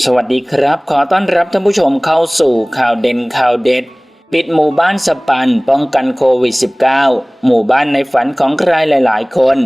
สวัสดีครับ ขอต้อนรับท่านผู้ชมเข้าสู่ข่าวเด่นข่าวเด็ด ปิดหมู่บ้านสปันป้องกันโควิด -19 หมู่บ้านในฝันของใครหลาย ๆ คน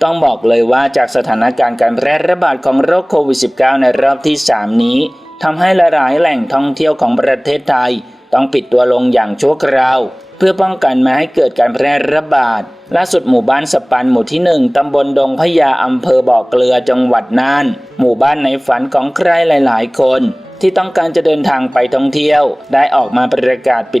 ต้องบอกเลยว่าจากสถานการณ์การแพร่ระบาดของโรคโควิด -19 ในรอบที่ 3 นี้ทำให้หลายๆแหล่งท่องเที่ยวของประเทศไทย ต้องปิดตัวลงอย่างชั่วคราว เพื่อป้องกันไม่ให้เกิดการแพร่ระบาด ล่าสุดหมู่บ้านสปันหมู่ที่ 1 ตำบลดงพญาอำเภอบ่อเกลือจังหวัดน่าน หมู่บ้านในฝันของใครหลาย ๆ คน ที่ต้องการจะเดินทางไปท่องเที่ยว ได้ออกมาประกาศปิ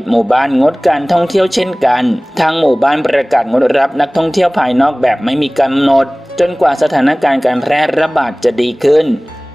ดหมู่บ้านงดการท่องเที่ยวเช่นกัน ทางหมู่บ้านประกาศงดรับนักท่องเที่ยวภายนอกแบบไม่มีกำหนด จนกว่าสถานการณ์การแพร่ระบาดจะดีขึ้น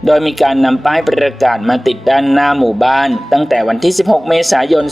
โดยมีการนำป้ายประกาศมาติดด้านหน้าหมู่บ้าน ตั้งแต่วันที่ 16 เมษายน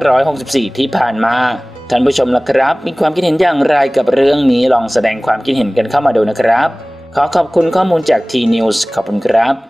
2564 ที่ผ่านมา ท่านผู้ชมล่ะครับ มีความคิดเห็นอย่างไรกับเรื่องนี้ลองแสดงความคิดเห็นกันเข้ามาดูนะครับ ขอขอบคุณข้อมูลจาก T News ขอบคุณครับ